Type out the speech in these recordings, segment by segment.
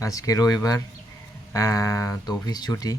আজকে রবিবার তো অফিস ছুটি,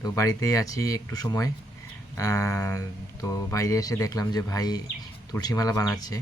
তো বাড়িতেই আছি একটু সময়। তো বাইরে এসে দেখলাম যে ভাই তুলসীমালা বানাচ্ছে।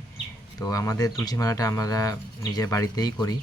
তো আমাদের তুলসীমালাটা আমরা নিজের বাড়িতেই করি।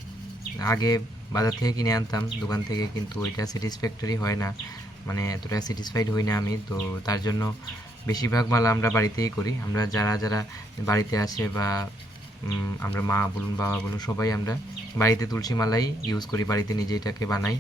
আগে বাজার থেকে কিনে আনতাম, দোকান থেকে, কিন্তু ওইটা স্যাটিসফ্যাক্টরি হয় না। মানে এতটা স্যাটিসফাইড হই না আমি, তো তার জন্য বেশিরভাগ মালা আমরা বাড়িতেই করি। আমরা যারা যারা বাড়িতে আছে বা আমরা মা বলুন, বাবা বলুন, সবাই আমরা বাড়িতে তুলসী মালাই ইউজ করি, বাড়িতে নিজে এটাকে বানাই,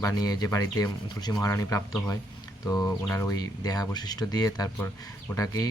বানিয়ে যে বাড়িতে তুলসী মহারানী প্রাপ্ত হয়। তো ওনার ওই দেহাবশিষ্ট দিয়ে তারপর ওটাকেই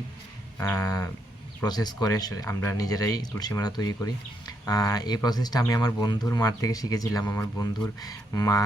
প্রসেস করে আমরা নিজেরাই তুলসী মালা তৈরি করি। এই প্রসেসটা আমি আমার বন্ধুর মার থেকে শিখেছিলাম। আমার বন্ধুর মা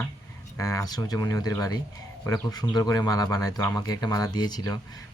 আশ্রম চমনি ওদের বাড়ি। ওরা খুব সুন্দর করে মালা বানায়। তো আমাকে একটা মালা দিয়েছিল।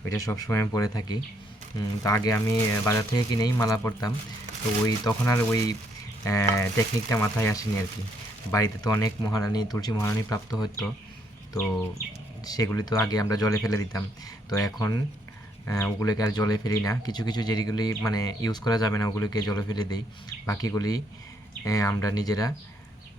ওইটা সবসময় আমি পরে থাকি। তো আগে আমি বাজার থেকে কিনেই মালা পরতাম। তো ওই তখন আর ওই টেকনিকটা মাথায় আসেনি আর কি। বাড়িতে তো অনেক মহারানী, তুলসী মহারানী প্রাপ্ত হতো। তো সেগুলি তো আগে আমরা জলে ফেলে দিতাম। তো এখন ওগুলোকে আর জলে ফেলি না। কিছু কিছু যেগুলি মানে ইউজ করা যাবে না, ওগুলোকে জলে ফেলে দিই। বাকিগুলি আমরা নিজেরা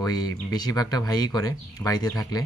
ওই বেশিরভাগটা ভাইই করে বাড়িতে থাকলে।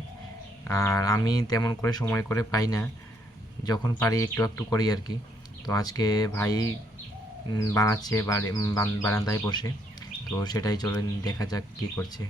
আর আমি তেমন করে সময় করে পাই না। যখন পারি একটু একটু করি আর কি। তো আজকে ভাই বানাচ্ছে বারান্দায় বসে। তো সেটাই চলুন দেখা যাক কী করছে।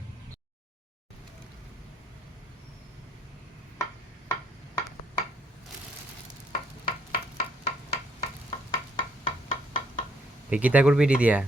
কিতা করবি এটি দিয়া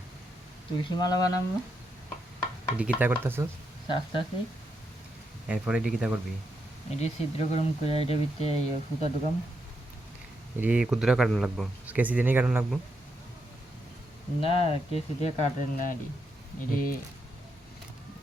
তুলসী মালা বানাবো। এটি কিতা করতেছস? আস্তে আস্তে এরপরে এটি কিতা করবি? এটি ছিদ্র করম করে এটা ভিতরে ইয়ে সুতা ঢুকাম এটি ক্ষুদ্র কাটানো লাগবো। কেসি দিনেই কাটানো লাগবো। না কেসি দিয়ে কাটেন না এটি এটি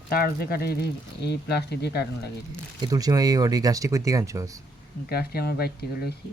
তার যে কাটে এটি এই প্লাস্টিক দিয়ে কাটানো লাগে এই তুলসী মা- এই ওটি গাছটি কই থেকে আনছস গাছটি আমার বাইর থেকে লইছি।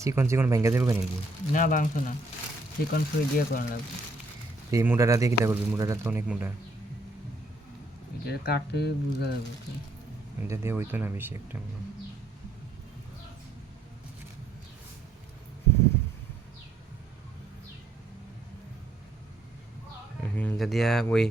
চিকন চিকন ভেঙ্গা দেবো কেন না বাংশ না। চিকন সুই দিয়ে করানো লাগবে। এই মুডাটা দিয়ে কিতা করবি? মুডাটা তো অনেক মোটা এটা কাটতে বুঝা যাবে এটা দিয়ে হইতো না বেশি একটা মনে হয়। হুম এটা দিয়া ওই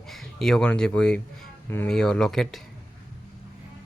ইয়ে করেন যে ওই ইয়ে লকেট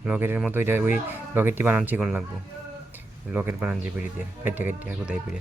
লকেটের মতো এটা ওই লকেটটি বানান চিকন লাগবো। লকেট বানান যে পেড়ি দিয়ে কাটতে কাটতে কোথায় পেড়ে।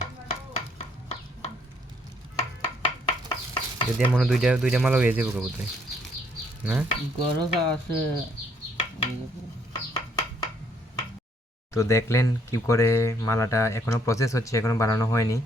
যদি মনে দুইটা দুইটা মালা হয়ে যাবে কোথায় না? গরজ আছে। তো দেখলেন কি করে মালাটা এখনও প্রসেস হচ্ছে এখনও বানানো হয়নি।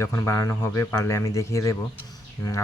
যখন বানানো হবে পারলে আমি দেখিয়ে দেব।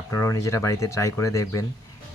আপনারাও নিজেরা বাড়িতে ট্রাই করে দেখবেন।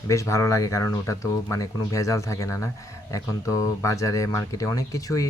বেশ ভালো লাগে কারণ ওটা তো মানে কোনো ভেজাল থাকে না না? এখন তো বাজারে মার্কেটে অনেক কিছুই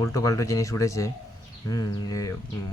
উল্টো পাল্টো জিনিস উঠেছে।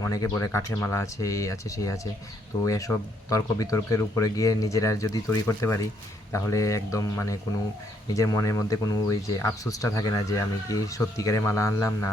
অনেকে বলে কাঠের মালা আছে, এই আছে, সেই আছে। তো এসব তর্ক বিতর্কের উপরে গিয়ে নিজেরা যদি তৈরি করতে পারি, তাহলে একদম মানে কোনো, নিজের মনের মধ্যে কোনো ওই যে আফসোসটা থাকে না যে আমি কি সত্যিকারের মালা আনলাম না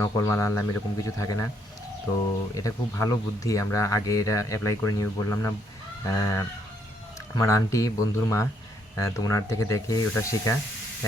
নকল মালা আনলাম, এরকম কিছু থাকে না। তো এটা খুব ভালো বুদ্ধি, আমরা আগে এটা অ্যাপ্লাই করে নিয়ে বললাম না আমার আন্টি বন্ধুর মা তো ওনার থেকে দেখে ওটা শেখা।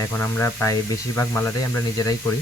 এখন আমরা প্রায় বেশিরভাগ মালাটাই আমরা নিজেরাই করি।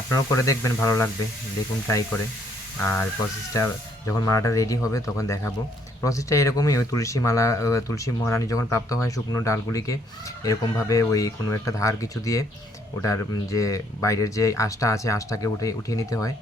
আপনারাও করে দেখবেন, ভালো লাগবে। দেখুন ট্রাই করে। আর প্রসেসটা যখন মালাটা রেডি হবে তখন দেখাবো। প্রসেসটা এরকমই, ওই তুলসী মালা তুলসী মহারানী যখন প্রাপ্ত হয় শুকনো ডালগুলিকে, এরকমভাবে ওই কোনো একটা ধার কিছু দিয়ে ওটার যে বাইরের যে আঁশটা আছে, আঁশটাকে উঠে, উঠিয়ে নিতে হয়।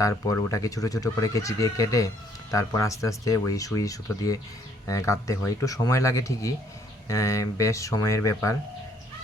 তারপর ওটাকে ছোটো ছোটো করে কেচি দিয়ে কেটে তারপর আস্তে আস্তে ওই সুই সুতো দিয়ে গাঁথতে হয়। একটু সময় লাগে ঠিকই বেশ সময়ের ব্যাপার।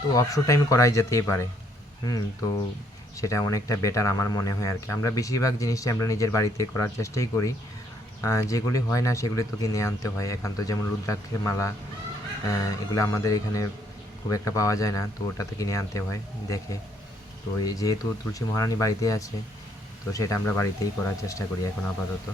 তো অবসর টাইম করাই যেতেই পারে। হুম, তো সেটা অনেকটা বেটার আমার মনে হয় আর কি। আমরা বেশিরভাগ জিনিসটা আমরা নিজের বাড়িতে করার চেষ্টাই করি। যেগুলি হয় না, সেগুলি তো কিনে আনতে হয়। একান্ত যেমন রুদ্রাক্ষের মালা এগুলো আমাদের এখানে খুব একটা পাওয়া যায় না, তো ওটা তো কিনে আনতে হয় দেখে। তো এই যেহেতু তুলসী মহারানী বাড়িতে আছে, তো সেটা আমরা বাড়িতেই করার চেষ্টা করি এখন আপাতত।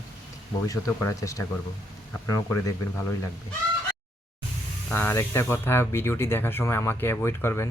ভবিষ্যতেও করার চেষ্টা করব। আপনারাও করে দেখবেন, ভালোই লাগবে। আর একটা কথা, ভিডিওটি দেখার সময় আমাকে অ্যাভয়েড করবেন।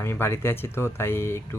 আমি বাড়িতে আছি তো, তাই একটু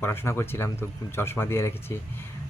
পড়াশোনা করছিলাম, তো চশমা দিয়ে রেখেছি।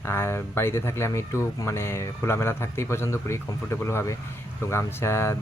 আর বাড়িতে থাকলে আমি একটু মানে খোলামেলা থাকতেই পছন্দ করি কমফোর্টেবলভাবে তো গামছা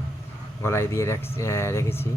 গলায় দিয়ে রাখছি-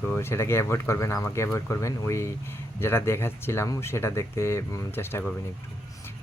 তো সেটাকে অ্যাভয়েড করবেন, আমাকে অ্যাভয়েড করবেন। ওই যেটা দেখাচ্ছিলাম, সেটা দেখতে চেষ্টা করবেন একটু।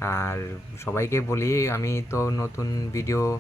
আর সবাইকে বলি, আমি তো নতুন ভিডিও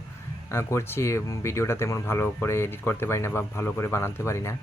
করছি। ভিডিওটা তেমন ভালো করে এডিট করতে পারি না বা ভালো করে বানাতে পারি না।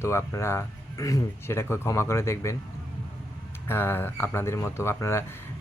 তো আপনারা সেটাকে ক্ষমা করে দেখবেন। আপনাদের মতো আপনারা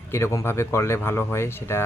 কীরকমভাবে করলে ভালো হয় সেটা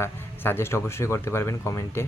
সাজেস্ট অবশ্যই করতে পারবেন কমেন্টে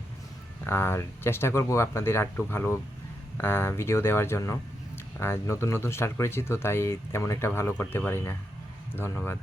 আর চেষ্টা করব আপনাদের আর একটু ভালো ভিডিও দেওয়ার জন্য। নতুন নতুন স্টার্ট করেছি তো তাই তেমন একটা ভালো করতে পারি না। ধন্যবাদ।